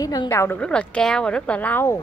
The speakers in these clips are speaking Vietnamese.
khí nâng đầu được rất là cao và rất là lâu.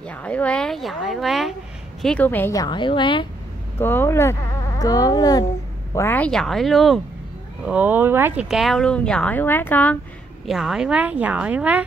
Giỏi quá giỏi quá. Khí của mẹ giỏi quá. Cố lên cố lên. Quá giỏi luôn. Ôi, quá trời cao luôn. Giỏi quá con. Giỏi quá giỏi quá.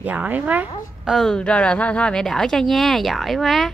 Giỏi quá. Ừ rồi rồi, thôi thôi, mẹ đỡ cho nha. Giỏi quá.